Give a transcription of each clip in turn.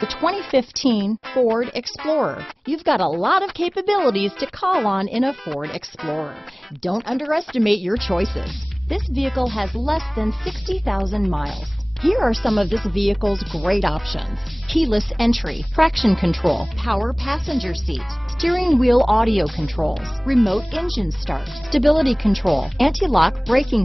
The 2015 Ford Explorer. You've got a lot of capabilities to call on in a Ford Explorer. Don't underestimate your choices. This vehicle has less than 60,000 miles. Here are some of this vehicle's great options. Keyless entry, traction control, power passenger seat, steering wheel audio controls, remote engine start, stability control, anti-lock braking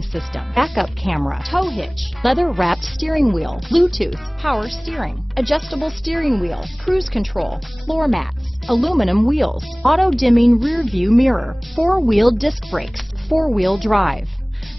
system, backup camera, tow hitch, leather wrapped steering wheel, Bluetooth, power steering, adjustable steering wheel, cruise control, floor mats, aluminum wheels, auto dimming rear view mirror, four wheel disc brakes, four wheel drive.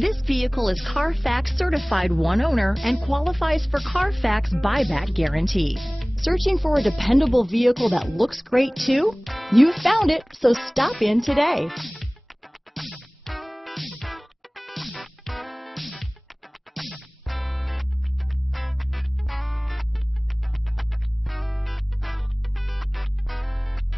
This vehicle is Carfax certified one owner and qualifies for Carfax buyback guarantee. Searching for a dependable vehicle that looks great too? You found it, so stop in today.